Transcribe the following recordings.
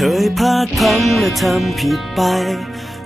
ดพลั้งและทำผิดไป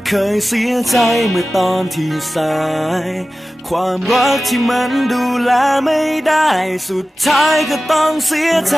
เคยเสียใจเมื่อตอนที่สาย ความรักที่มันดูแลไม่ได้ สุดท้ายก็ต้องเสียใจ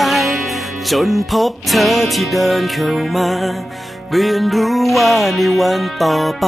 จนพบเธอที่เดินเข้ามา เรียนรู้ว่าในวันต่อไป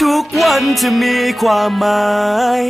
ทุกวันจะมีความหมาย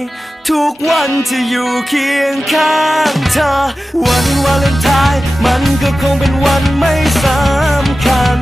ทุกวันจะอยู่เคียงข้างเธอ วันวาเลนไทน์มันก็คงเป็นวันไม่สำคัญ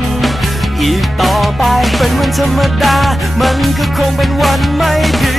อีกต่อไปเป็นวันธรรมดา มันก็คงเป็นวันไม่พิ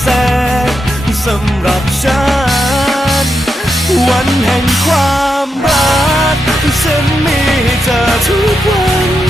เศษสำหรับฉัน วันแห่งความรัก ฉันมีเธอทุกวัน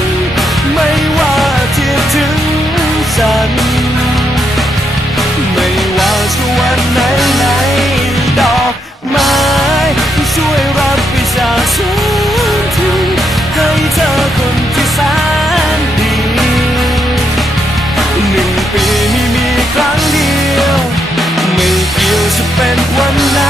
จะเป็นวันไหน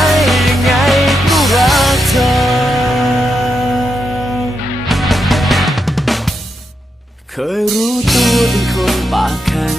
ยังไงก็รักเธอ เคยรู้ตัวเป็นคนปากแข็ง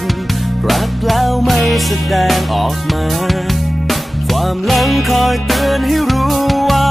รักแล้วไม่แสดงออกมา ความหลังคอยเตือนให้รู้ว่า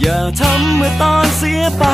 อย่าทำเมื่อตอนเสียไป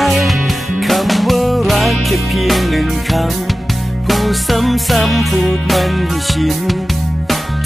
คำว่ารักแค่เพียงหนึ่งคำพูดซ้ำๆพูดมันให้ชิน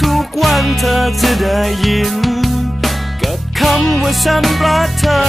ทุกวันเธอจะได้ยิน กับคำว่าฉันรักเธอ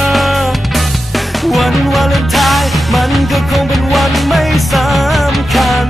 วันวาเลนไทน์มันก็คงเป็นวันไม่สำคัญ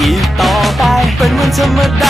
อีกต่อไปเป็นวันธรรมดา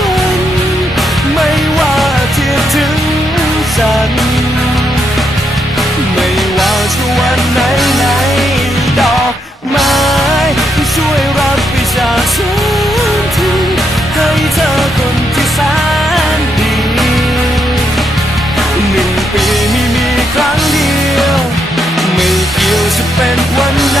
จะเป็นวันไหน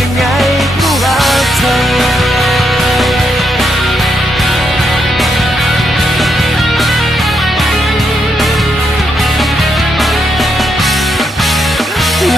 ยังไงก็รักเธอ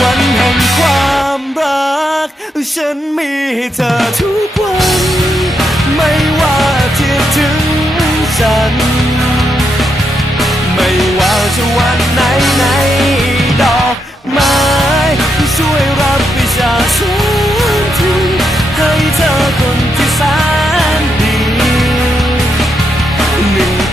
วันแห่งความรัก ฉันมีให้เธอทุก